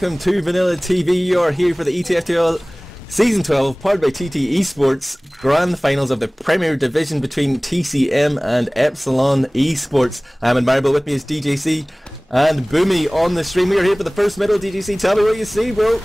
welcome to Vanilla TV. You are here for the ETF2L Season 12, powered by TT Esports, Grand Finals of the Premier Division between TCM and Epsilon Esports. I'm Admirable, with me is DJC and Boomeh on the stream. We are here for the first medal. DJC, tell me what you see, bro.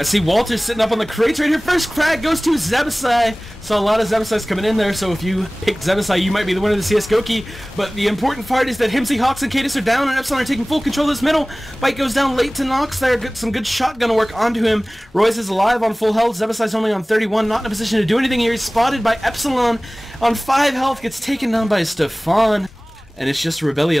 I see Walter sitting up on the crates right here. First frag goes to Zebasai. Saw a lot of Zebasais coming in there, so if you picked Zebasai, you might be the winner of the CSGO key. But the important part is that Himsy, Hawks, and Cadis are down, and Epsilon are taking full control of this middle. Bite goes down late to Nox there. Good, some good shotgun work onto him. Royce is alive on full health. Zebasai's only on 31, not in a position to do anything here. He's spotted by Epsilon on 5 health, gets taken down by Stefan. And it's just Rebelli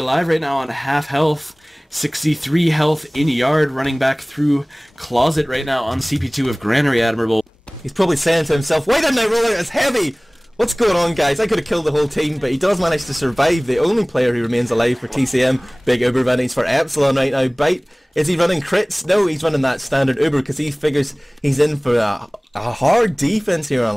alive right now on half health. 63 health in yard, running back through Closet right now on CP2 of Granary Admirable. He's probably saying to himself, why didn't I roll out as heavy? What's going on guys? I could have killed the whole team, but he does manage to survive. The only player who remains alive for TCM. Big Uber advantage for Epsilon right now. Bite, is he running crits? No, he's running that standard Uber because he figures he's in for a, a hard defense here on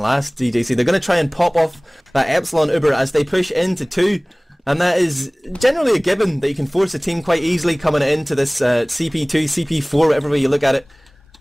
last DJC. They're going to try and pop off that Epsilon Uber as they push into two. And that is generally a given that you can force a team quite easily coming into this uh, CP2, CP4, whatever way you look at it.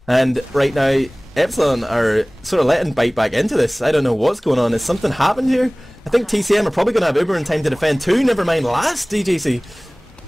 And right now, Epsilon are sort of letting Bite back into this. I don't know what's going on. Has something happened here? I think TCM are probably going to have Uber in time to defend too, never mind last DJC.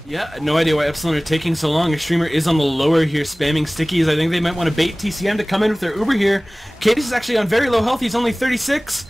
Yeah, no idea why Epsilon are taking so long. Extremer is on the lower here, spamming stickies. I think they might want to bait TCM to come in with their Uber here. Cadis is actually on very low health. He's only 36.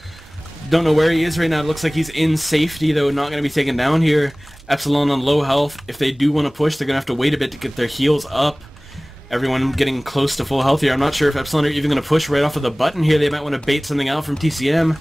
Don't know where he is right now. It looks like he's in safety, though, not going to be taken down here. Epsilon on low health. If they do want to push, they're going to have to wait a bit to get their heals up. Everyone getting close to full health here. I'm not sure if Epsilon are even going to push right off of the button here. They might want to bait something out from TCM.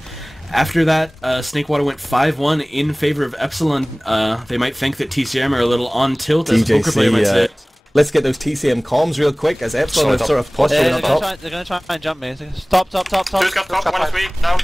After that, uh, Snakewater went 5-1 in favor of Epsilon. Uh, they might think that TCM are a little on tilt, as DJC, a poker player might uh. Let's get those TCM comms real quick, as Epsilon are sort of posturing yeah, up top. Try, they're going to try and jump me. Stop, stop, stop, stop. Two top, top, one is weak, down.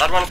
That one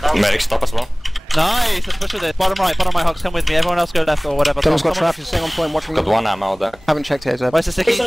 down. Medic stop as well. Nice, let's push with it. Bottom right, bottom right, Hawks, come with me. Everyone else go left or whatever. Someone's got trap, he's staying on point, watching Got one ammo there. Haven't checked here, Zeb. Where's the sticky? Stay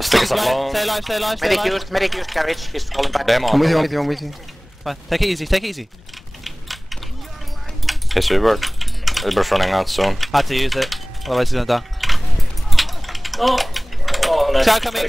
Stick is up long. Stay alive, stay alive, stay Medic alive. used, medic used carriage, he's falling back. Demo. I'm with you, I'm with you, I'm with you. Fine. Take it easy, take it easy. His Uber. Uber's running out soon. Had to use it, otherwise he's gonna die. Oh, oh nice. Shout coming.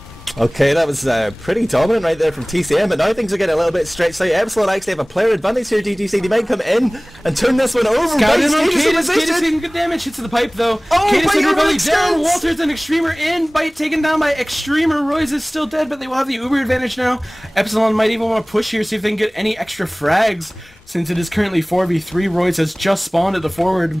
Okay, that was uh, pretty dominant right there from TCM, but now things are getting a little bit stretched out. Epsilon actually have a player advantage here, DJC. They might come in and turn this one over. Scout on Cadis. Cadis taking good damage. Hits to the pipe though. Oh, Cadis and Rebelli down. Walters and Extremer in. Bite taken down by Extremer. Royce is still dead, but they will have the Uber advantage now. Epsilon might even want to push here, see if they can get any extra frags. Since it is currently 4v3, Royce has just spawned at the forward.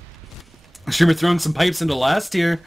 Extremer throwing some pipes into last here.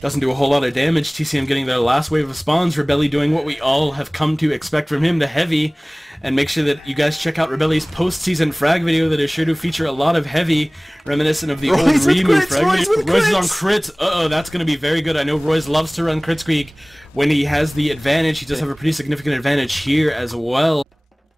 Doesn't do a whole lot of damage. TCM getting their last wave of spawns. Rebelli doing what we all have come to expect from him, the heavy. And make sure that you guys check out Rebelli's post-season frag video that is sure to feature a lot of heavy, reminiscent of the Royce old with Remu crits, frag Royce video. with Royce is on crits. crits. Uh-oh, that's going to be very good. I know Royce loves to run Kritzkrieg. When he has the advantage, he does have a pretty significant advantage here as well.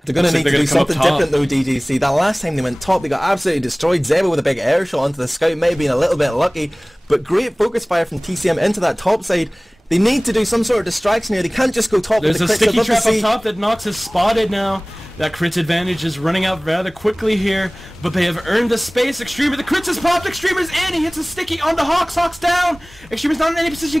They're going to need to do something different though, DJC. That last time they went top, they got absolutely destroyed. Zeba with a big air shot onto the scout, may have been a little bit lucky, but great focus fire from TCM into that top side. They need to do some sort of distraction here. They can't just go top There's with a the crits. I'd sticky trap up top that Nox has spotted now. That crit advantage is running out rather quickly here, but they have earned the space. Extremer, the crits has popped. Extremer's in. He hits a sticky onto Hawks. Hawks down. Extremer's not in any position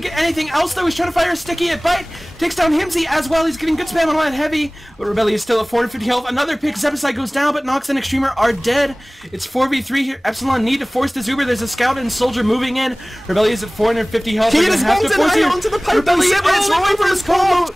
to get anything else though. He's trying to fire a sticky at Bite. Takes down Himsy as well. He's getting good spam on that heavy, but Rebelli is still at 450 health. Another pick. Zebasai goes down, but Nox and Extremer are dead. It's 4v3 here. Epsilon need to force this Uber. There's a scout and soldier moving in. Rebelli is at 450 health. He is to force onto the pipe. Rebelli, Zeba is oh, rolling for his combo.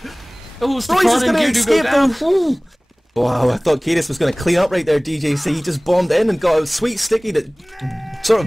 Oh, Royce Stefan going to Gear do go escape down. though. Wow, I thought Cadis was going to clean up right there, DJC. He just bombed in and got a sweet sticky that sort of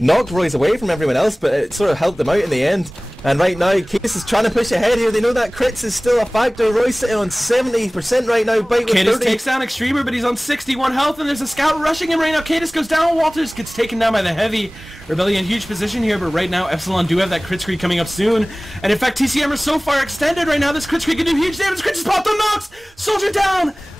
knocked Royce away from everyone else, but it sort of helped them out in the end. And right now, Cadis is trying to push ahead here. They know that crits is still a factor. Royce sitting on 70% right now. Bite with Cadis 30. takes down Extremer, but he's on 61 health, and there's a scout rushing him right now. Cadis goes down, Walters gets taken down by the heavy. Rebellion huge position here, but right now Epsilon do have that Kritzkrieg coming up soon. And in fact, TCM are so far extended right now, this Kritzkrieg can do huge damage. Crit just popped on Nox! Soldier down!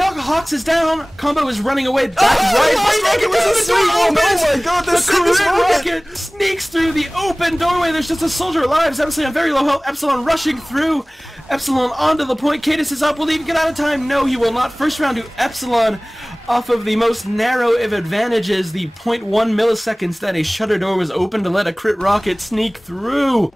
Hawks is down. Combo is running away back Oh, right. Oh, my Rocket oh, God, was oh, a the sweet door one. Oh my God, the Crit rocket. rocket sneaks through the open doorway. There's just a soldier alive. Zebasai on very low health. Epsilon rushing through. Epsilon onto the point. Cadis is up. Will he get out of time? No, he will not. First round to Epsilon off of the most narrow of advantages, the 0.1 milliseconds that a shutter door was open to let a crit rocket sneak through.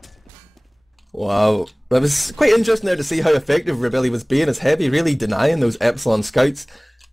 Wow. That was quite interesting there to see how effective Rebelli was being as heavy, really denying those Epsilon scouts.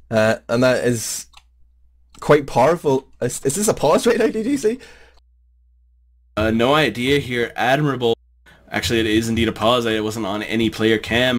Uh, and that is quite powerful. Is, is this a pause right now, did you see? Uh, no idea here. Admirable. Actually, it is indeed a pause. It wasn't on any player cam.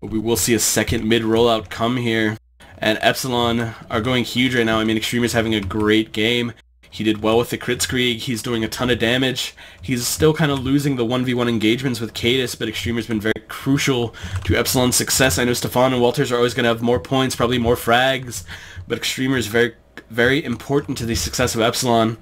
We will see a second mid rollout come here. And Epsilon are going huge right now. I mean, Extremer's having a great game. He did well with the Kritzkrieg. He's doing a ton of damage. He's still kind of losing the 1v1 engagements with Cadis, but Extremer's been very crucial to Epsilon's success. I know Stefan and Walters are always going to have more points, probably more frags, but Extremer is very, very important to the success of Epsilon.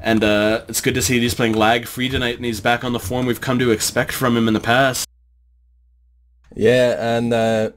And uh, it's good to see he's playing lag-free tonight, and he's back on the form we've come to expect from him in the past. Yeah, and uh,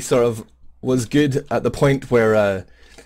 sort of was good at the point where uh,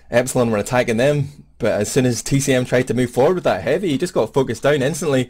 Epsilon were attacking them, but as soon as TCM tried to move forward with that heavy, he just got focused down instantly.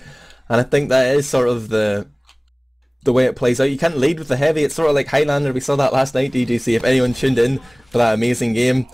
And I think that is sort of the the way it plays out. You can't lead with the heavy. It's sort of like Highlander. We saw that last night, DJC. If anyone tuned in for that amazing game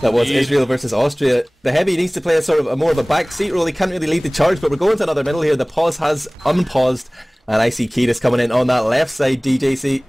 that was Israel versus Austria, the heavy needs to play a sort of a more of a backseat role. He can't really lead the charge, but we're going to another middle here. The pause has unpaused, and I see Cadis coming in on that left side, DJC.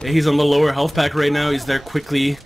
He's on the lower health pack right now. He's there quickly,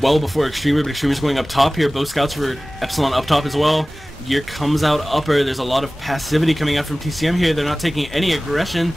well before Extremer, but Extremer's going up top here. Both scouts for Epsilon up top as well. Gear comes out upper. There's a lot of passivity coming out from TCM here. They're not taking any aggression.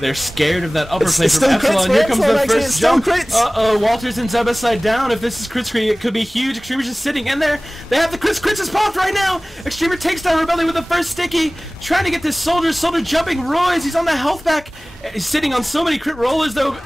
They're scared of that upper It's- play it's from Epsilon. Here comes Epsilon, the first jump. Uh-oh, Walters and Zebasai down. If this is Kritzkrieg, it could be huge. Extremer's just sitting in there. They have the crits. Crits is popped right now. Extremer takes down Rebelli with the first sticky. Trying to get this soldier. Soldier jumping Royce. He's on the health back. He's sitting on so many crit rollers though.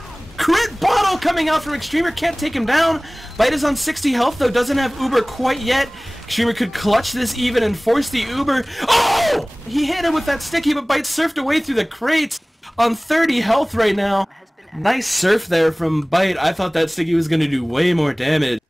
Crit bottle coming out from Extremer. Can't take him down. Bite is on 60 health though. Doesn't have Uber quite yet. Extremer could clutch this even and force the Uber. Oh! He hit him with that sticky, but Bite surfed away through the crates on 30 health right now. Nice surf there from Bite. I thought that sticky was going to do way more damage.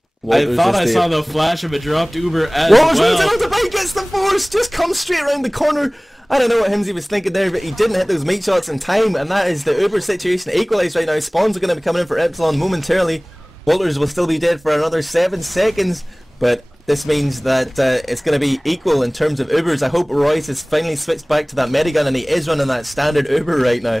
I thought I saw the flash of a dropped Uber as Walters well. runs into the bike, gets the force, just comes straight around the corner. I don't know what Himsy was thinking there, but he didn't hit those meat shots in time, and that is the Uber situation equalised right now. Spawns are going to be coming in for Epsilon momentarily. Walters will still be dead for another 7 seconds, but this means that uh, it's going to be equal in terms of Ubers. I hope Royce has finally switched back to that Medigun, and he is running that standard Uber right now.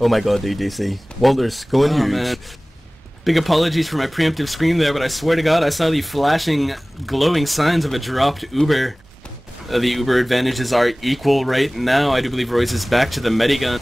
Oh my god, DJC. Walters going Oh, huge. man. Big apologies for my preemptive scream there, but I swear to God, I saw the flashing, glowing signs of a dropped Uber. Uh, the Uber advantages are equal right now. I do believe Royce is back to the Medigun.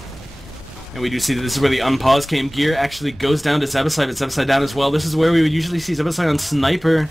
And we do see that this is where the unpause came. Gear actually goes down to Zebasai, but Zebasai down as well. This is where we would usually see Zebasai on Sniper.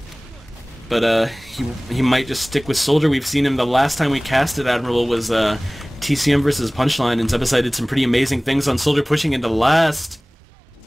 But uh, he, he might just stick with Soldier. We've seen him the last time we casted Admirable was uh, TCM versus Punchline, and Zebasai did some pretty amazing things on Soldier pushing into last.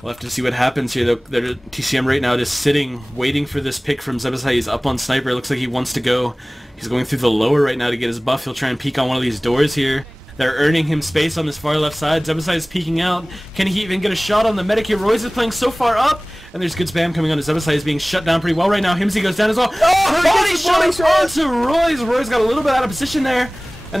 We'll have to see what happens here. Though, they're- TCM right now just sitting, waiting for this pick from Zebasai. He's up on Sniper. It looks like he wants to go. He's going through the lower right now to get his buff. He'll try and peek on one of these doors here. They're earning him space on this far left side. Zebasai is peeking out. Can he even get a shot on the medic here? Royce is playing so far up. And there's good spam coming on as Zebasai is being shut down pretty well right now. Himsy goes down as well. Oh, body body shot shot. onto Royce. Royce got a little bit out of position there. And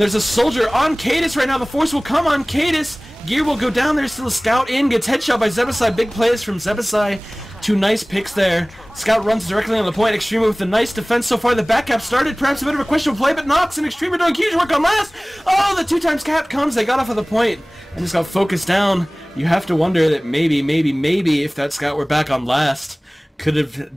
there's a soldier on Cadis right now. The force will come on Cadis. Gear will go down. There's still a scout in. Gets headshot by Zebasai. Big plays from Zebasai. Two nice picks there. Scout runs directly on the point. Extremer with a nice defense so far. The back cap started. Perhaps a bit of a questionable play, but Knox and Extremer doing huge work on last. Oh, the two times cap comes. They got off of the point and just got focused down. You have to wonder that maybe, maybe, maybe if that scout were back on last, could have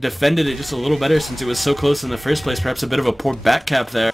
defended it just a little better since it was so close in the first place. Perhaps a bit of a poor back cap there.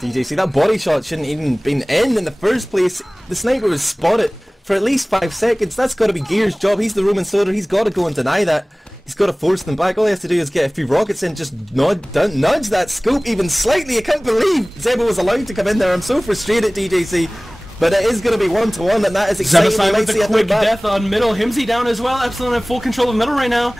DJC, that body shot shouldn't even been in in the first place. The sniper was spotted for at least five seconds. That's got to be Gear's job. He's the Roman soldier. He's got to go and deny that. He's got to force them back. All he has to do is get a few rockets in, just nod, nudge that scope even slightly. I can't believe Zebo was allowed to come in there. I'm so frustrated, DJC. But it is going to be one to one, and that is exciting. Zebasai with a quick death on middle. Himsy down as well. Epsilon in full control of middle right now.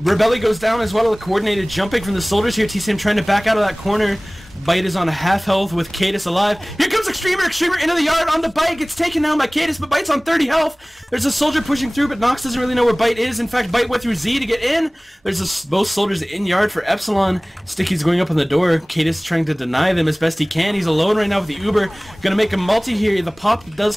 Rebelli goes down as well. A coordinated jumping from the soldiers here. TCM trying to back out of that corner. Bite is on half health with Cadis alive. Here comes Extremer. Extremer into the yard on the Bite. Gets taken down by Cadis, but Bite's on 30 health. There's a soldier pushing through, but Nox doesn't really know where Bite is. In fact, Bite went through Z to get in. There's a both soldiers in yard for Epsilon. Sticky's going up on the door. Cadis trying to deny them as best he can. He's alone right now with the Uber. Gonna make a multi here. The pop does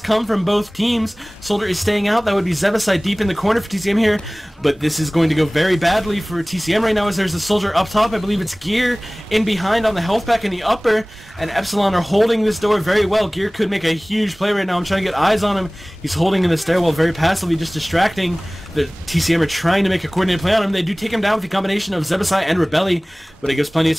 come from both teams. Soldier is staying out. That would be Zebasai deep in the corner for TCM here. But this is going to go very badly for TCM right now as there's a soldier up top. I believe it's Gear in behind on the health pack in the upper. And Epsilon are holding this door very well. Gear could make a huge play right now. I'm trying to get eyes on him. He's holding in the stairwell very passively, just distracting. The TCM are trying to make a coordinated play on him. They do take him down with the combination of Zebasai and Rebelli. But it gives plenty of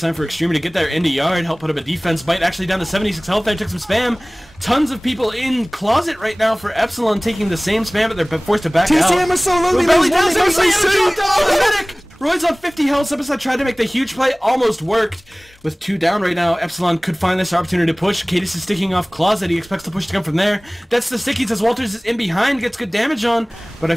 time for Extremer to get there into yard, help put up a defense. Bite actually down to 76 health there, took some spam. Tons of people in closet right now for Epsilon taking the same spam, but they're forced to back out. TCM are so low, they Rebelli down, Zebasai and a drop down on the medic! Royce on 50 health. Zebasai tried to make the huge play. Almost worked. With two down right now, Epsilon could find this opportunity to push. Cadis is sticking off Closet. He expects the push to come from there. That's the stickies as Walters is in behind. Gets good damage on. But I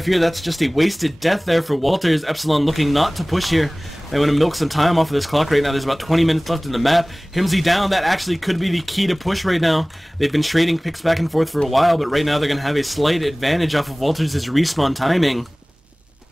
fear that's just a wasted death there for Walters. Epsilon looking not to push here. They want to milk some time off of this clock right now. There's about 20 minutes left in the map. Himsy down. That actually could be the key to push right now. They've been trading picks back and forth for a while, but right now they're going to have a slight advantage off of Walters' respawn timing.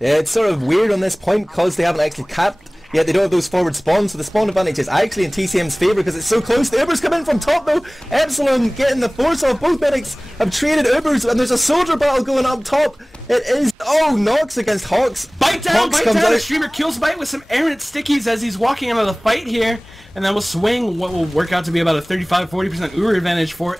Yeah, it's sort of weird on this point because they haven't actually capped. Yet they don't have those forward spawns, so the spawn advantage is actually in TCM's favour because it's so close. The Ubers come in from top though. Epsilon getting the force off. Both medics have traded Ubers and there's a soldier battle going up top. It is, oh, Nox against Hawks. Bite down, Hawks bite down. out. Streamer kills Bite with some errant stickies as he's walking out of the fight here. And then we'll swing what will work out to be about a 35-40% Uber advantage for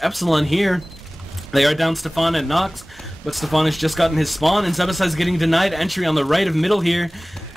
Epsilon here. They are down Stefan and Nox, but Stefan has just gotten his spawn, and Zebasai is getting denied entry on the right of middle here.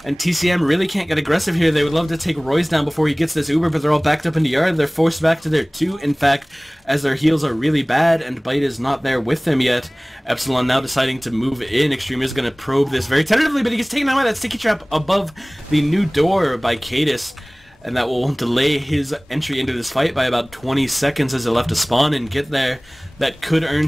And TCM really can't get aggressive here. They would love to take Royce down before he gets this Uber, but they're all backed up in the yard. They're forced back to their two, in fact, as their heals are really bad, and Bite is not there with them yet. Epsilon now deciding to move in. Extreme is going to probe this very tentatively, but he gets taken down by that sticky trap above the new door by Cadis and that will delay his entry into this fight by about 20 seconds as they left to spawn and get there. That could earn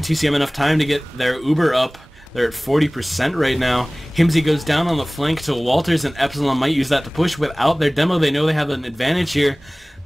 TCM enough time to get their Uber up. They're at 40% right now. Himsy goes down on the flank to Walters and Epsilon might use that to push without their demo. They know they have an advantage here.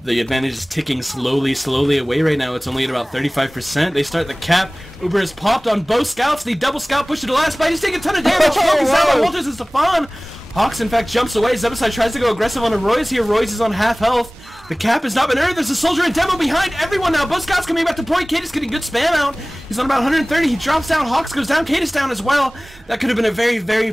The advantage is ticking slowly, slowly away right now. It's only at about 35%. They start the cap. Uber is popped on both scouts. The double scout push to the last bite. He's taking a ton of damage. Oh, Focus out by. Walters and Stefan. Hawks, in fact, jumps away. Zebasai tries to go aggressive on a Royce here. Royce is on half health. The cap has not been earned. There's a soldier and demo behind everyone now. Scouts coming back to point. Cadis getting good spam out. He's on about 130. He drops down. Hawks goes down. Cadis down as well. That could have been a very, very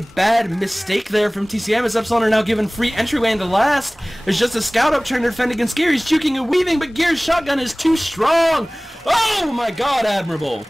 bad mistake there from TCM as Epsilon are now given free entryway into last. There's just a scout up trying to defend against Gear. He's juking and weaving, but Gear's shotgun is too strong. Oh my god, Admirable.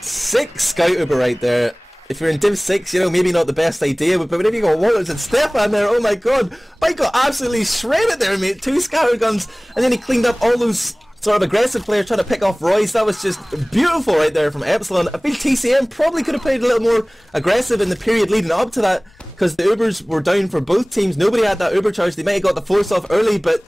Six Scout Uber right there. If you're in Div 6, you know, maybe not the best idea, but whenever you got Walters and Stefan there, oh my god, I got absolutely shredded there, mate. Two scatter guns, and then he cleaned up all those sort of aggressive players trying to pick off Royce. That was just beautiful right there from Epsilon. I feel TCM probably could have played a little more aggressive in the period leading up to that, because the Ubers were down for both teams. Nobody had that Uber charge. They might have got the force off early, but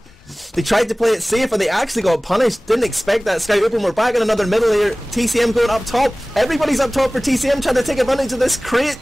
they tried to play it safe and they actually got punished. Didn't expect that. Sky Uber, we're back in another middle here. TCM going up top. Everybody's up top for TCM trying to take advantage of this crate.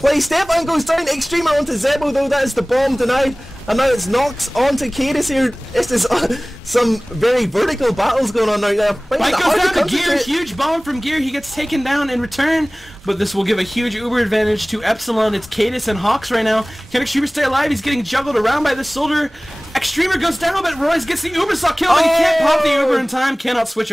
Play Stefan goes down. Extremer onto Zebo though. That is the bomb denied. And now it's Nox onto Cadis here. This is uh, some very vertical battles going on right now. Finding goes down to Gear, huge bomb from Gear, he gets taken down in return, but this will give a huge Uber advantage to Epsilon, it's Cadis and Hawks right now. Can Extremer stay alive? He's getting juggled around by this soldier. Extremer goes down, but Royce gets the Ubersaw kill, but he can't pop the Uber in time, cannot switch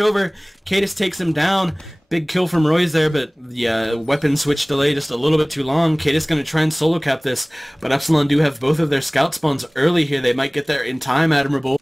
over. Cadis takes him down. Big kill from Royce there, but the uh, weapon switch delay just a little bit too long. Cadis going to try and solo cap this, but Epsilon do have both of their scout spawns early here. They might get there in time, Admirable.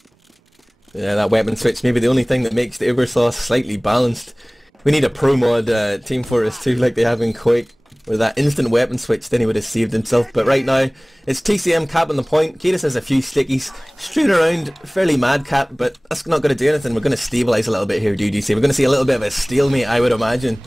Yeah, that weapon switch may be the only thing that makes the Uber sauce slightly balanced. We need a pro mod uh, Team Fortress 2 like they have in Quake, where that instant weapon switch, then he would have saved himself. But right now, it's TCM capping the point. Cadis has a few stickies strewn around, fairly mad cap, but that's not going to do anything. We're going to stabilise a little bit here, DGC. We're going to see a little bit of a stalemate, I would imagine.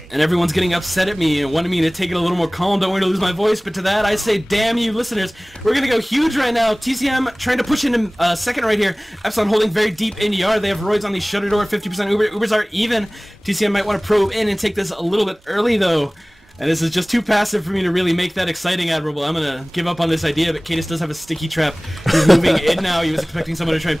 and everyone's getting upset at me and wanting me to take it a little more calm. Don't want to lose my voice, but to that I say, damn you, listeners. We're gonna go huge right now. TCM trying to push into uh, second right here. Epsilon holding very deep in yard. They have Roids on the shutter door. 50% Uber. Ubers are even. TCM might want to probe in and take this a little bit early though. And this is just too passive for me to really make that exciting, Admirable. I'm gonna give up on this idea, but Cadis does have a sticky trap. He's moving in now. He was expecting someone to try and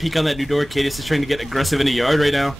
peek on that new door. Cadis is trying to get aggressive in the yard right now.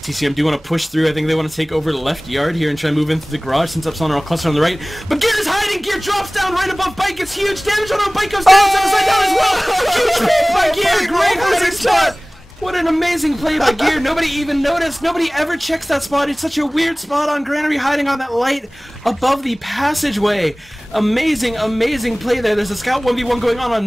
TCM do want to push through. I think they want to take over the left yard here and try and move into the garage since Epsilon are all clustered on the right. But Gear is hiding. Gear drops down right above Bite. It's huge damage on him. Bite goes down. Oh! Upside down as well. Huge pick by Gear. Great hiding spot. What an amazing play by Gear. Nobody even noticed. Nobody ever checks that spot. It's such a weird spot on Granary hiding on that light above the passageway. Amazing, amazing play there. There's a scout 1v1 going on on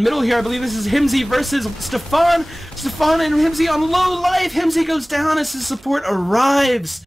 middle here. I believe this is Himsy versus Stefan. Stefan and Himsy on low life. Himsy goes down as his support arrives.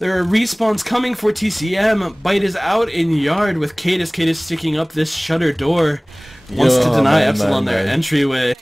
There are respawns coming for TCM. Bite is out in yard with Cadis. Cadis sticking up this shutter door. Wants Yo, to deny man, Epsilon man, their man. entryway.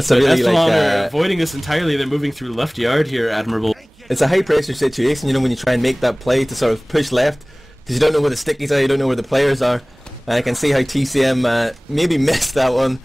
It's a really like uh, avoiding this entirely. They're moving through left yard here, Admirable. it's a high pressure situation. You know when you try and make that play to sort of push left because you don't know where the stickies are, you don't know where the players are. And I can see how TCM uh, maybe missed that one,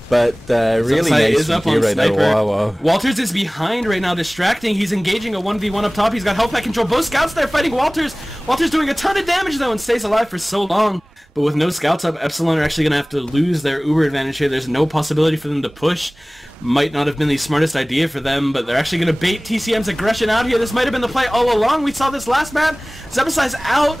but uh, really nice is up on right sniper. now. Wow, wow. Walters is behind right now, distracting. He's engaging a 1v1 up top. He's got health pack control. Both scouts there fighting Walters. Walters doing a ton of damage though and stays alive for so long. But with no scouts up, Epsilon are actually going to have to lose their Uber advantage here. There's no possibility for them to push. Might not have been the smartest idea for them, but they're actually going to bait TCM's aggression out here. This might have been the play all along. We saw this last map. Zebasai's out.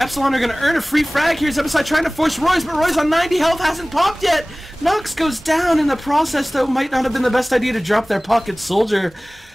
Epsilon are going to earn a free frag here. Zebasai trying to force Royce, but Royce on 90 health hasn't popped yet. Nox goes down in the process, though. Might not have been the best idea to drop their pocket soldier.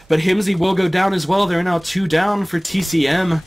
But Himsy will go down as well. They're now two down for TCM.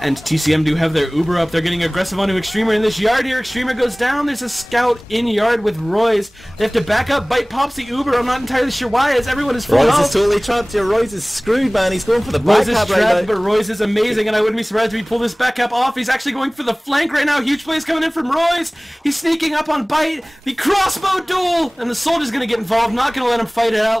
And TCM do have their Uber up. They're getting aggressive onto Extremer in this yard here. Extremer goes down. There's a scout in yard with Royce. They have to back up. Bite pops the Uber. I'm not entirely sure why, as everyone is full Royce health. is totally trapped here. Royce is screwed, man. He's going for the Royce back is cap trapped, right but now. Royce is amazing, and I wouldn't be surprised if he pulled this back cap off. He's actually going for the flank right now. Huge plays coming in from Royce. He's sneaking up on Bite. The crossbow duel, and the soldier's going to get involved. Not going to let him fight it out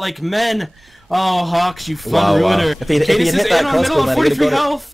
like men. Oh, Hawks, you fun Wow, wow. ruiner. If he- if he is in on middle crossbow, on man, he would've 43 got it. health.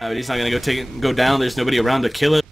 Uh, but he's not going to go take go down. There's nobody around to kill it.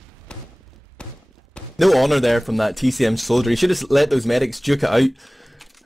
No honour there from that TCM soldier. He should have let those medics duke it out.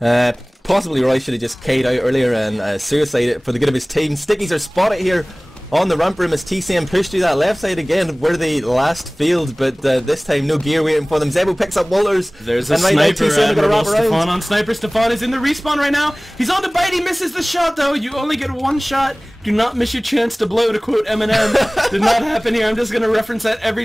Uh, possibly Roy should have just K'd out earlier and uh, suicided for the good of his team. Stickies are spotted here on the ramp room as TCM push through that left side again where they last failed, but uh, this time no gear waiting for them. Zebo picks up Walters. There's a and right sniper, TCM are gonna wrap. Stefan on sniper. Stefan is in the respawn right now. He's on the bite. He misses the shot though. You only get one shot. Do not miss your chance to blow. To quote Eminem, did not happen here. I'm just gonna reference that every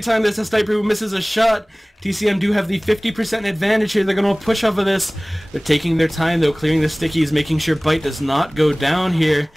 time there's a sniper who misses a shot. TCM do have the 50% advantage here. They're gonna push off of this. They're taking their time though, clearing the stickies, making sure bite does not go down here.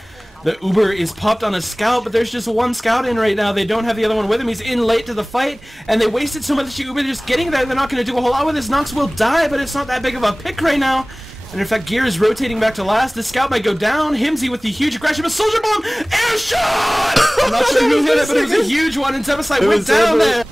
The Uber is popped on a scout, but there's just one scout in right now. They don't have the other one with him. He's in late to the fight, and they wasted so much Uber just getting there. They're not going to do a whole lot with this. Nox will die, but it's not that big of a pick right now. And in fact, Gear is rotating back to last. The scout might go down. Himsy with the huge aggression. A soldier bomb! Air shot! I'm not sure who hit it, but it was a huge one, and Zebasai went down there.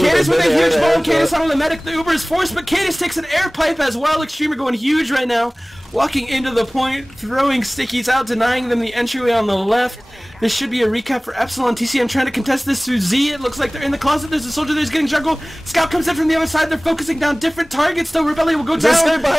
Cadis with a huge bomb. there. On a medic. The Uber is forced, but Cadis takes an air pipe as well. Extremer going huge right now. Walking into the point, throwing stickies out, denying them the entryway on the left. This should be a recap for Epsilon. TCM trying to contest this through Z. It looks like they're in the closet. There's a soldier there's getting juggled. Scout comes in from the other side. They're focusing down different targets, though. Rebellion will go down.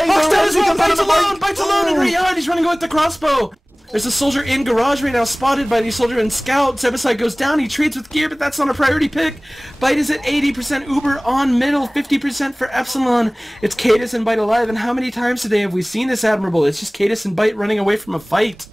Hawks down as well. He comes out Bites alone. Bites alone in Oh. right. He's running with the crossbow. There's a soldier in garage right now, spotted by the soldier and scout. Zebasai goes down, he trades with gear, but that's not a priority pick. Bite is at 80%, Uber on middle, 50% for Epsilon. It's Cadis and Bite alive, and how many times today have we seen this Admirable? It's just Cadis and Bite running away from a fight.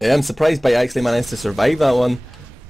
Yeah, I'm surprised Bite actually managed to survive that one.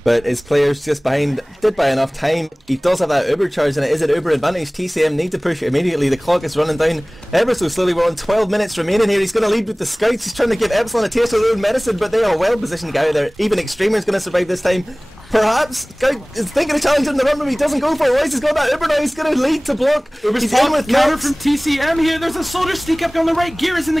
But his players just behind did by enough time. He does have that Uber charge and it is an Uber advantage. TCM need to push immediately. The clock is running down ever so slowly. We're on 12 minutes remaining here. He's going to lead with the scouts. He's trying to give Epsilon a taste of their own medicine, but they are well positioned guy there. Even Extremer's going to survive this time. Perhaps Scout is thinking of challenging the run room. He doesn't go for it. Royce has got that Uber now. He's going to lead to block. Uber's He's in with counter from TCM here. There's a soldier sneak up on the right. Gear is in the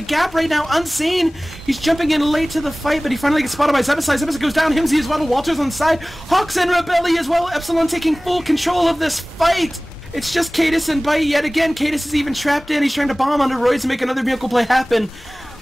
gap right now, unseen. He's jumping in late to the fight, but he finally gets spotted by Zebasai. Zebasai goes down. Himsy as well. Walters on the side. Hawks and Rebelli as well. Epsilon taking full control of this fight. It's just Cadis and Bite yet again. Cadis is even trapped in. He's trying to bomb onto Royce and make another vehicle play happen.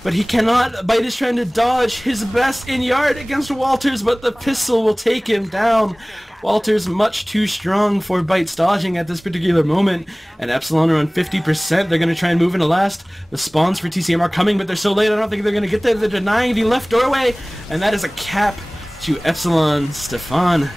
But he cannot. Bite is trying to dodge his best in yard against Walters, but the pistol will take him down. Walter's much too strong for Bite's dodging at this particular moment, and Epsilon are on 50%. They're going to try and move into last. The spawns for TCM are coming, but they're so late I don't think they're going to get there. They're denying the left doorway, and that is a cap to Epsilon Stefan.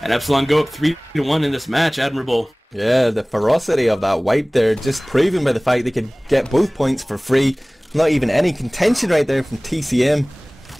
And Epsilon go up 3 to 1 in this match. Admirable. Yeah, the ferocity of that wipe there, just proven by the fact they could get both points for free. Not even any contention right there from TCM.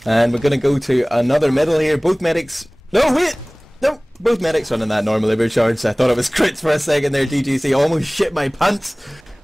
And we're going to go to another medal here. Both medics... No, wait! No, both medics running that normal overcharge. I thought it was crits for a second there, DJC. Almost shit my pants.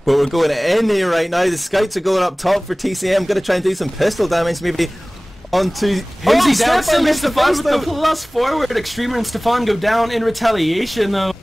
But we're going in here right now. The scouts are going up top for TCM. Going to try and do some pistol damage maybe onto... Himsy Stefan down, still missed missed Stefan with the plus forward. Extremer and Stefan go down in retaliation though.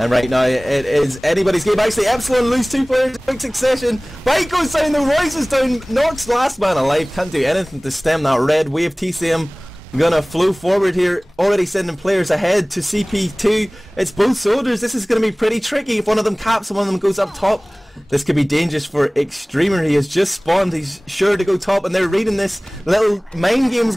And right now it is anybody's game. Actually, Epsilon lose two players in quick succession. Bite goes down, the Royce down. Knox last man alive. Can't do anything to stem that red wave. TCM gonna flow forward here. Already sending players ahead to CP2. It's both soldiers. This is gonna be pretty tricky. If one of them caps and one of them goes up top, this could be dangerous for Extremer. He has just spawned. He's sure to go top, and they're reading this little mind games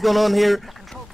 going on here.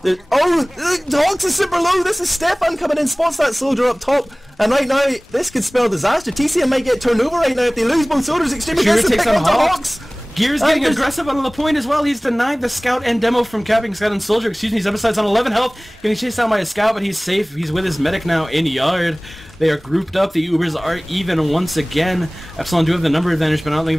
There- oh, Hawks is super low. This is Stefan coming in, spots that soldier up top. And right now, this could spell disaster. TCM might get turned over right now if they lose both soldiers. Extremely gets the takes on Hawks. Hawks. Gear's getting aggressive on the point as well. He's denied the scout and demo from capping scout and soldier. Excuse me. he's Zebasai's on 11 health, getting chased down by a scout, but he's safe. He's with his medic now in yard. They are grouped up. The Ubers are even once again. Epsilon do have the number advantage, but I don't think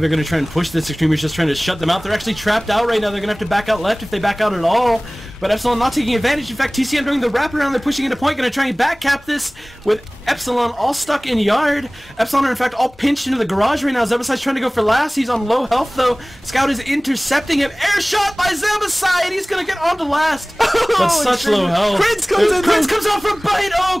they're going to try and push this. Extremers just trying to shut them out. They're actually trapped out right now. They're going to have to back out left if they back out at all. But Epsilon not taking advantage. In fact, TCM doing the wraparound. They're pushing into point. Going to try and back cap this with Epsilon all stuck in yard. Epsilon are in fact all pinched into the garage right now. Zebasai's trying to go for last. He's on low health though. Scout is intercepting him. Air shot by Zebaside. He's going to get onto last. But oh, such low health. Crits comes uh, in, Crits comes out from Bite. Oh,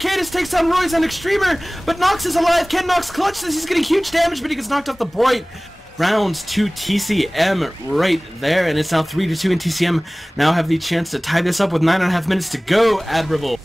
Cadis takes down Royce and Extremer. But Nox is alive. Can Nox clutch this? He's getting huge damage, but he gets knocked off the point. Rounds to TCM right there, and it's now 3 to 2, and TCM now have the chance to tie this up with 9.5 minutes to go. Admirable.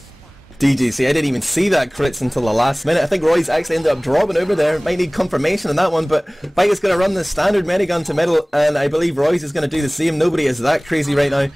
DJC, I didn't even see that crits until the last minute. I think Royce actually ended up dropping over there. Might need confirmation on that one, but Bite is going to run the standard Medigun to middle, and I believe Royce is going to do the same. Nobody is that crazy right now.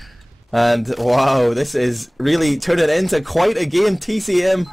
And wow, this is really turning into quite a game. TCM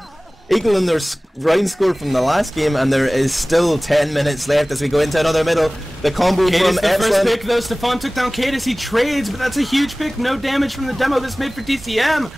equaling their round score from the last game, and there is still 10 minutes left as we go into another middle. The combo Cadis from the first pick though. Stefan took down Cadis. He trades, but that's a huge pick. No damage from the demo. This made for TCM.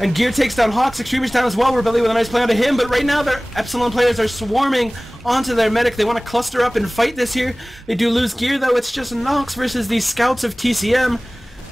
And Gear takes down Hawks. Extremers down as well. Rebelli with a nice play onto him. But right now, their Epsilon players are swarming onto their medic. They want to cluster up and fight this here. They do lose Gear though. It's just Nox versus the scouts of TCM.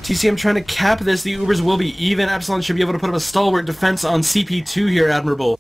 TCM trying to cap this. The Ubers will be even. Epsilon should be able to put up a stalwart defense on CP2 here, Admirable.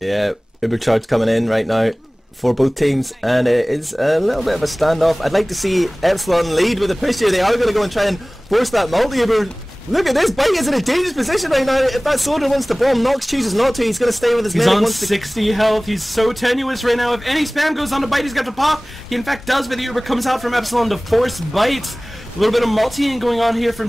Yeah, Ubercharge coming in right now for both teams, and it is a little bit of a standoff. I'd like to see Epsilon lead with a push here. They are going to go and try and force that multi-Uber. Look at this, Bite is in a dangerous position right now. If that soldier wants to bomb, Nox chooses not to. He's going to stay with his He's medic on once the 60 health. He's so tenuous right now. If any spam goes on to bite, he's got to pop. He in fact does, but the Uber comes out from Epsilon to force bites. A little bit of multiing going on here from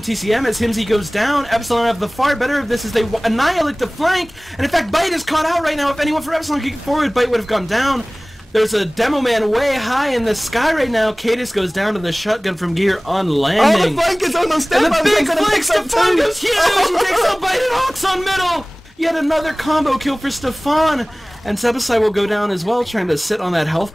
TCM as Himsy goes down. Epsilon have the far better of this as they annihilate the flank. And in fact, Bite is caught out right now. If anyone from Epsilon could get forward, Bite would have gone down. There's a demo man way high in the sky right now. Cadis goes down to the shotgun from Gear on landing. Oh, the flank is on those And the big flank, Stefan goes huge! He takes out Bite and Hawks on middle! Yet another combo kill for Stefan! And Zebasai will go down as well, trying to sit on that health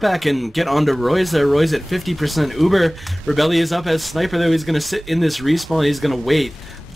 pack and get onto Royce there. Royce at 50% Uber. Rebelli is up as Sniper though. He's going to sit in this respawn. He's going to wait.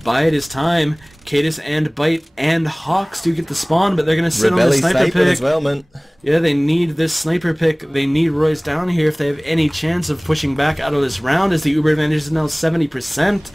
Bide his time. Cadis and Bite and Hawks do get the spawn, but they're going to sit on the Rebelli sniper pick. as well, man. Yeah, they need this sniper pick. They need Royce down here if they have any chance of pushing back out of this round as the Uber advantage is now 70%.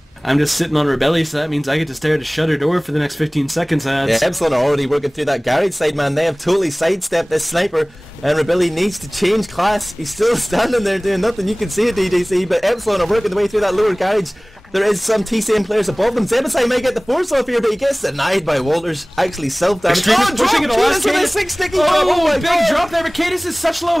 I'm just sitting on Rebelli, so that means I get to stare at a shutter door for the next 15 seconds. Ads. Yeah, Epsilon are already working through that garage side, man. They have totally sidestepped this sniper, and Rebelli needs to change class. He's still standing there doing nothing. You can see it, DJC, but Epsilon are working their way through that lower garage. There is some TCM players above them. Zebasai might get the force off here, but he gets denied by Walters. Actually self-damage. Extreme oh, pushing it drop! last Cadis. six sticky Oh, bomb. Oh, oh big God. drop there, but Cadis is such low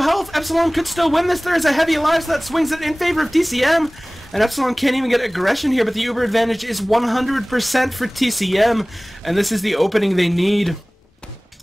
health. Epsilon could still win this. There is a heavy alive, so that swings it in favor of TCM. And Epsilon can't even get aggression here, but the Uber advantage is 100% for TCM. And this is the opening they need.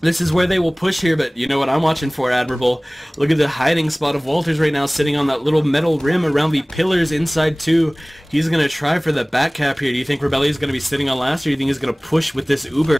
This is where they will push here, but you know what I'm watching for, Admirable? Look at the hiding spot of Walters right now, sitting on that little metal rim around the pillars inside too. He's going to try for the back cap here. Do you think Rebelli is going to be sitting on last, or do you think he's going to push with this Uber?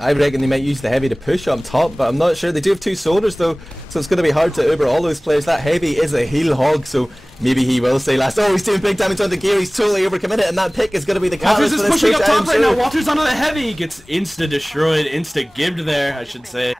I reckon they might use the heavy to push up top, but I'm not sure. They do have two soldiers though, so it's going to be hard to uber all those players. That heavy is a heal hog, so Maybe he will say last. Oh, he's doing big damage on the gear. He's totally overcommitted, and that pick is going to be the catalyst. Walters is pushing push, up top right now. Walters onto the heavy. Gets insta-destroyed, insta-gibbed there, I should say.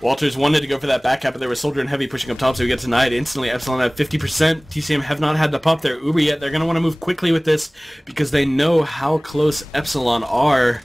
Walters wanted to go for that back cap, but there was Soldier and Heavy pushing up top, so he gets denied instantly. Epsilon at 50%. TCM have not had to pop their Uber yet. They're going to want to move quickly with this because they know how close Epsilon are.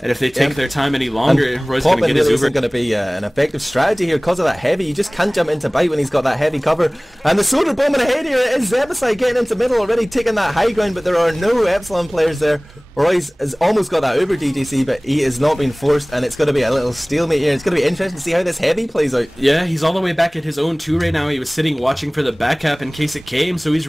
And if they take their time any longer, Royce going to get his really Uber. going to be uh, an effective strategy here because of that heavy. You just can't jump into bite when he's got that heavy cover. And the solar bomb in ahead here is Zebasai getting into middle already, taking that high ground, but there are no Epsilon players there. Royce has almost got that Uber DJC, but he is not being forced, and it's going to be a little stalemate here. It's going to be interesting to see how this heavy plays out. Yeah, he's all the way back at his own two right now. He was sitting watching for the back cap in case it came, so he's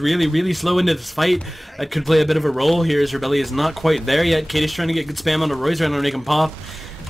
really, really slow into this fight. That could play a bit of a role here as Rebelli is not quite there yet. Cadis trying to get good spam onto Royce right now to make him pop,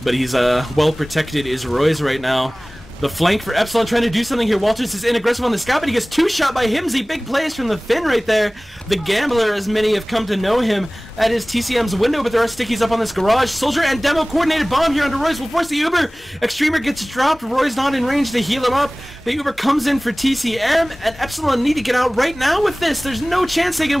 but he's uh, well protected is Royce right now. The flank for Epsilon trying to do something here. Walters is in aggressive on the scout, but he gets two shot by Himsy. Big plays from the Finn right there. The Gambler, as many have come to know him, at his TCM's window, but there are stickies up on this garage. Soldier and Demo coordinated bomb here under Royce will force the Uber. Extremer gets dropped. Royce not in range to heal him up. The Uber comes in for TCM, and Epsilon need to get out right now with this. There's no chance they can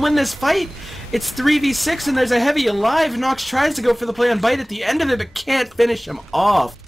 win this fight. It's 3v6 and there's a heavy alive. Nox tries to go for the play on Bite at the end of it, but can't finish him off.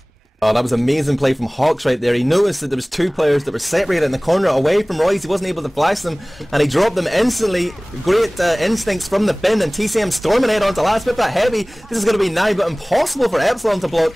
Oh, that was amazing play from Hawks right there. He noticed that there was two players that were separated in the corner away from Royce. He wasn't able to flash them, and he dropped them instantly. Great uh, instincts from the bin, and TCM storming head onto last bit that heavy. This is going to be nigh but impossible for Epsilon to block.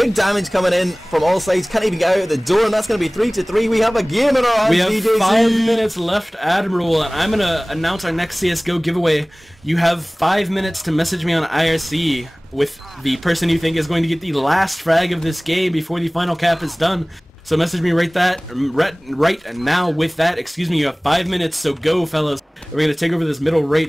Big damage coming in from all sides. Can't even get out of the door, and that's going to be 3 to 3. We have a game in our hands, We have DJC. five minutes left, Admirable, and I'm gonna announce our next CS:GO giveaway. You have five minutes to message me on IRC with the person you think is going to get the last frag of this game before the final cap is done. So message me right that um, right, right now with that. Excuse me. You have five minutes, so go, fellas. We're gonna take over this middle right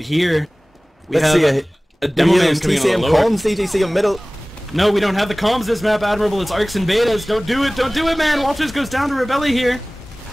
here. We Let's have see a, a, demo man coming on TCM lower. comms, DJC in middle. No, we don't have the comms this map, Admirable. It's arcs and betas. Don't do it. Don't do it, man. Walters goes down to Rebelli here.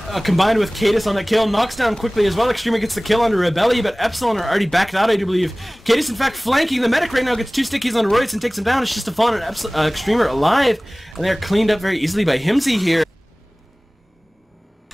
Uh, combined with Cadis on that kill, knocks down quickly as well. Extremer gets the kill under Rebelli, but Epsilon are already backed out, I do believe. Cadis, in fact, flanking the medic right now, gets two stickies on Royce and takes him down. It's just a fun and uh, Extremer alive, and they're cleaned up very easily by Himsy here.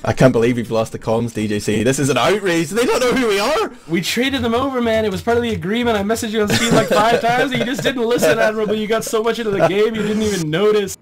I can't believe we've lost the comms, DJC. This is an outrage. They don't know who we are. We traded them over, man. It was part of the agreement. I messaged you on Steam like five times, and you just didn't listen, Admirable. You got so much into the game, you didn't even notice.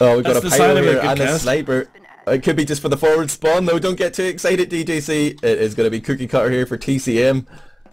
Oh, we've got That's a the sign pyro a here good and a cast. sniper. It could be just for the forward spawn though. Don't get too excited, DJC. It is going to be cookie cutter here for TCM.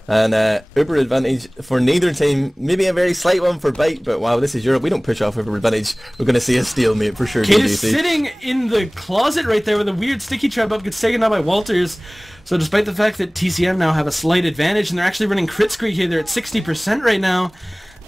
And uh, Uber advantage for neither team. Maybe a very slight one for Byte, but wow, this is Europe. We don't push off Uber advantage. We're going to see a stalemate for sure, Cadis sitting in the closet right there with a weird sticky trap up gets taken out by Walters. So despite the fact that TCM now have a slight advantage and they're actually running Kritzkrieg here, they're at 60% right now.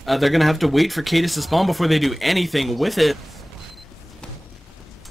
Uh, they're going to have to wait for Cadis to spawn before they do anything with it.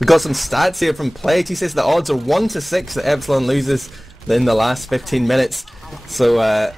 We've got some stats here from Pledge. He says the odds are 1 to 6 that Epsilon loses in the last 15 minutes. So uh,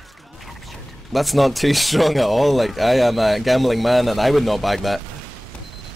that's not too strong at all. Like, I am a gambling man and I would not back that.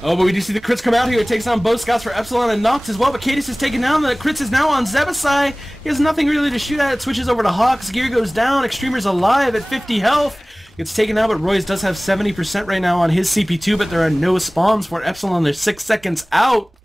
Oh, but we do see the crits come out here. It takes down both scouts for Epsilon and Nox as well, but Cadis is taken down. The crits is now on Zebasai. He has nothing really to shoot at. It switches over to Hawks. Gear goes down. Extremer's alive at 50 health. Gets taken out, but Royce does have 70% right now on his CP2, but there are no spawns for Epsilon. They're six seconds out.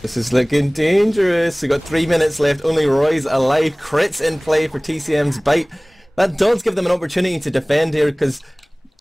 This is looking dangerous. We've got three minutes left. Only Royce alive. Crits in play for TCM's bite. That does give them an opportunity to defend here because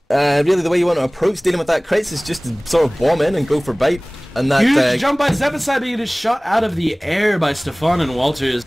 uh, really the way you want to approach dealing with that crits is just to sort of bomb in and go for bite. And that Huge uh, jump by it is shot out of the air by Stefan and Walters.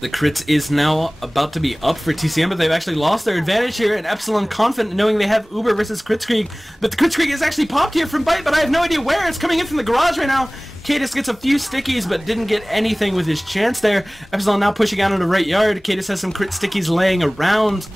The crits is now about to be up for TCM, but they've actually lost their advantage here, and Epsilon confident knowing they have Uber versus Kritzkrieg. But the Kritzkrieg is actually popped here from Bite, but I have no idea where. It's coming in from the garage right now. Cadis gets a few stickies, but didn't get anything with his chance there. Epsilon now pushing out on the right yard. Cadis has some crit stickies laying around.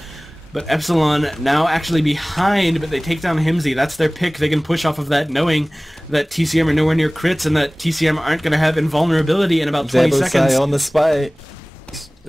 But Epsilon now actually behind, but they take down Himsy. That's their pick. They can push off of that knowing that TCM are nowhere near crits and that TCM aren't going to have invulnerability in about 20 Zebasai seconds. on the spy.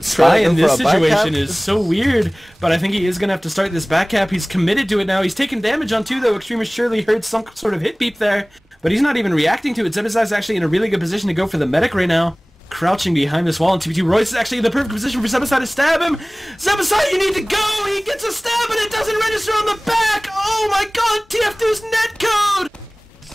Spy in this for a back situation is so weird, but I think he is going to have to start this back cap. He's committed to it now. He's taking damage on two, though. Extremist surely heard some sort of hit beep there, but he's not even reacting to it. Zebasai's actually in a really good position to go for the medic right now. Crouching behind this wall, and TP2 Royce is actually in the perfect position for Zebasai to stab him. Zebasai, you need to go! He gets a stab, and it doesn't register on the back! Oh my god, TF2's netcode!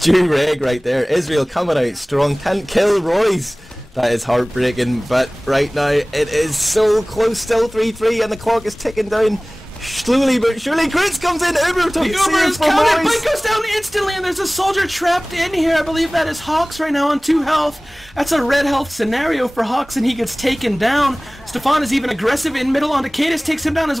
Dureg right there. Israel coming out strong. Can't kill Royce. That is heartbreaking, but right now it is so close, still 3-3, and the clock is ticking down. Slowly but surely, Crits comes in, Uber to The Uber is counted. Morris. Goes down instantly, and there's a soldier trapped in here. I believe that is Hawks right now on two health. That's a red health scenario for Hawks, and he gets taken down. Stefan is even aggressive in middle on Decatus, takes him down as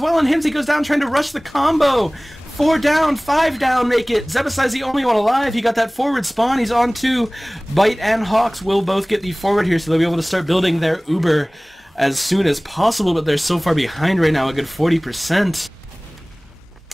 well, and Himsy goes down trying to rush the combo. Four down, five down, make it. Zebasai's the only one alive. He got that forward spawn. He's on two. Bite and Hawks will both get the forward here, so they'll be able to start building their Uber as soon as possible, but they're so far behind right now, a good 40%.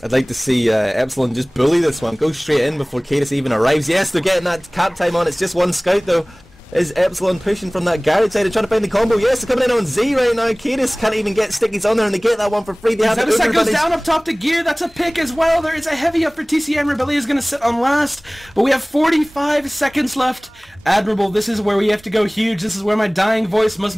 I'd like to see uh, Epsilon just bully this one, go straight in before Cadis even arrives. Yes, they're getting that cap time on. It's just one scout though. Is Epsilon pushing from that garage side and trying to find the combo? Yes, they're coming in on Z right now. Cadis can't even get stickies on there and they get that one for free. They have the Zebasai Uber goes down up top to gear. That's a pick as well. There is a heavy up for TCM. Rebellion is going to sit on last. But we have 45 seconds left. Admirable. This is where we have to go huge. This is where my dying voice must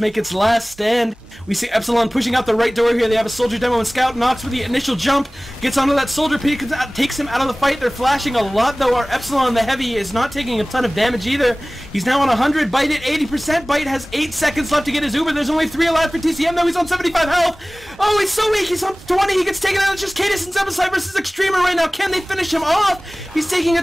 make its last stand. We see Epsilon pushing out the right door here. They have a soldier demo and Scout knocks with the initial jump. Gets onto that soldier peak. Takes him out of the fight. They're flashing a lot though. Our Epsilon, the heavy, is not taking a ton of damage either. He's now on 100. Bite at 80%. Bite has 8 seconds left to get his Uber. There's only 3 alive for TCM though. He's on 75 health. Oh, he's so weak. He's on 20. He gets taken out. It's just Cadis and Zebasai versus Extremer right now. Can they finish him off? He's taking a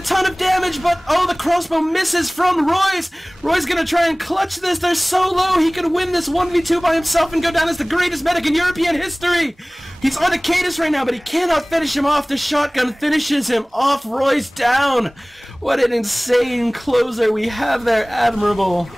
ton of damage, but oh, the crossbow misses from Royce. Roy's gonna try and clutch this. They're so low. He could win this 1v2 by himself and go down as the greatest medic in European history. He's on a Cadis right now, but he cannot finish him off. The shotgun finishes him off. Roy's down. What an insane closer we have there. Admirable.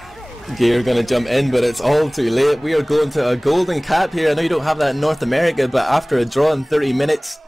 Gear gonna jump in, but it's all too late. We are going to a golden cap here. I know you don't have that in North America, but after a draw in 30 minutes,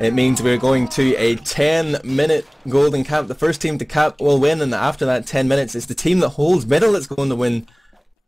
it means we're going to a 10 minute golden cap. The first team to cap will win, and after that 10 minutes, it's the team that holds middle that's going to win.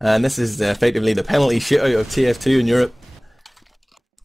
And this is uh, effectively the penalty shootout of TF2 in Europe.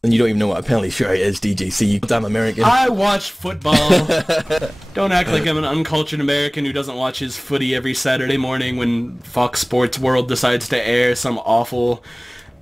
And you don't even know what a penalty shootout is, DJC, you damn American. I watch football. Don't act like I'm an uncultured American who doesn't watch his footy every Saturday morning when Fox Sports World decides to air some awful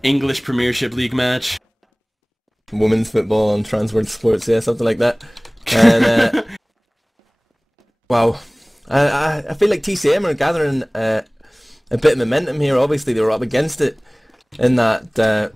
English Premiership League match. Women's football on Transworld Sports, yeah, something like that. And uh, wow, I, I I feel like TCM are gathering uh, a bit of momentum here. Obviously, they were up against it in that uh,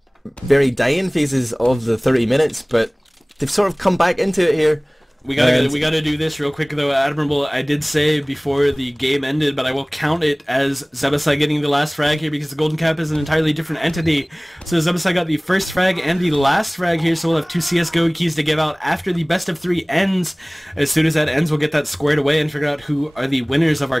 very dying phases of the 30 minutes, but they've sort of come back into it here. We gotta And- we gotta do this real quick though, Admirable. I did say before the game ended, but I will count it as Zebasai getting the last frag here because the Golden Cap is an entirely different entity. So Zebasai got the first frag and the last frag here, so we'll have two CSGO keys to give out after the best of three ends. As soon as that ends, we'll get that squared away and figure out who are the winners of our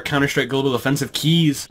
Counter-Strike Global Offensive keys.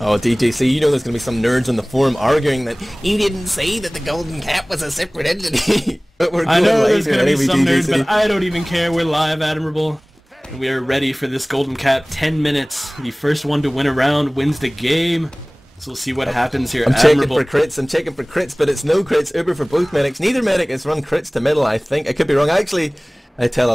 Oh, DJC, you know there's going to be some nerds on the forum arguing that he didn't say that the Golden Cap was a separate entity. but we're I know there's gonna be some nerds, but I don't even care. We're live, Admirable. And we are ready for this Golden Cap. 10 minutes. The first one to win a round wins the game. So we'll see what happens here. I'm checking for crits, I'm checking for crits, but it's no crits. Uber for both medics. Neither medic has run crits to middle, I think. I could be wrong. Actually, I tell a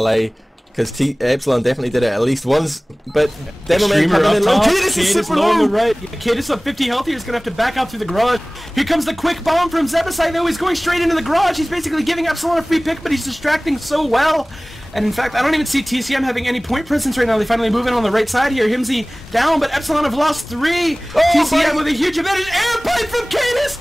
lie. Because T Epsilon definitely did it at least once. But Streamer coming in low. Cadis is super low low. right. Yeah, Cadis up 50 health here. He's going to have to back out through the garage. Here comes the quick bomb from Zebasai, though. He's going straight into the garage. He's basically giving Epsilon a free pick, but he's distracting so well. And in fact, I don't even see TCM having any point presence right now. They finally move in on the right side here. Himsy down, but Epsilon have lost three. Oh, TCM buddy. with a huge advantage. Air pipe from Cadis!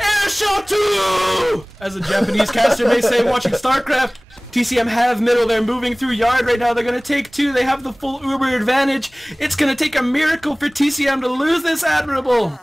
Air shot two! As a Japanese caster may say watching StarCraft. TCM have middle. They're moving through yard right now. They're going to take two. They have the full Uber advantage. It's going to take a miracle for TCM to lose this Admirable.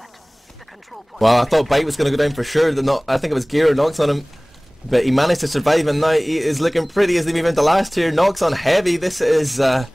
Well, I thought Bite was going to go down for sure. The not, I think it was Gear knocks on him. But he managed to survive and now he is looking pretty as they move into last tier. Knocks on heavy. This is uh,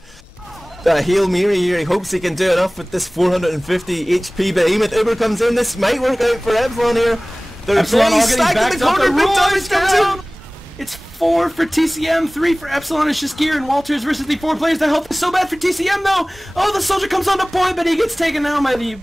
a Hail Mary here. He hopes he can do enough with this 450 HP. But Behemoth Uber comes in. This might work out for everyone here. They're Epsilon all getting stacked in backed the corner. Big It's four for TCM, three for Epsilon. Just Gear and Walters versus the four players. The health is so bad for TCM though. Oh, the soldier comes on to point, but he gets taken down by the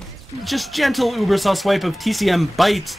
just gentle Ubersaw swipe of TCM bite.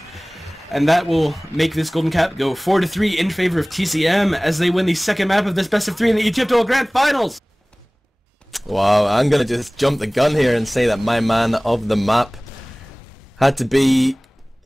And that will make this Golden Cap go 4 to 3 in favor of TCM as they win the second map of this best of 3 in the ETF2L Grand Finals. Wow, I'm gonna just jump the gun here and say that my man of the map had to be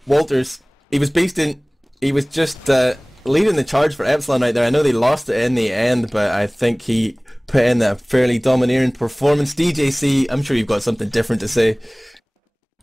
Walters. He was beasting. He was just uh, leading the charge for Epsilon right there. I know they lost it in the end, but I think he put in a fairly domineering performance. DJC, I'm sure you've got something different to say.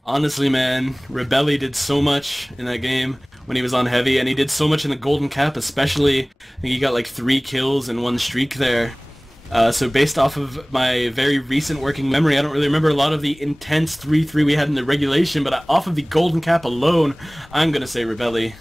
Honestly, man, Rebeli did so much in that game when he was on heavy, and he did so much in the Golden Cap, especially. I think he got like three kills in one streak there. Uh, so based off of my very recent working memory, I don't really remember a lot of the intense 3-3 we had in the regulation, but off of the Golden Cap alone, I'm going to say Rebeli.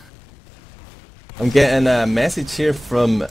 I'm getting a message here from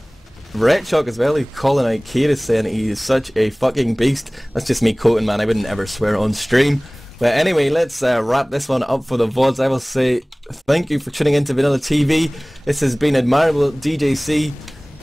Red Shock as well, he's calling out Kira saying he's such a fucking beast. That's just me quoting man, I wouldn't ever swear on stream. But anyway, let's uh, wrap this one up for the VODs. I will say thank you for tuning into Vanilla TV. This has been Admirable DJC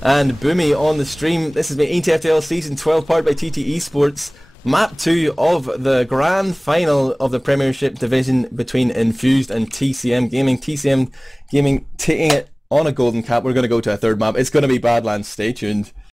and Boomeh on the stream. This has been ETF2L Season 12 powered by TT Esports. Map 2 of the grand final of the Premiership division between Infused and TCM Gaming. TCM Gaming taking it on a golden cap. We're going to go to a third map. It's going to be Badlands. Stay tuned.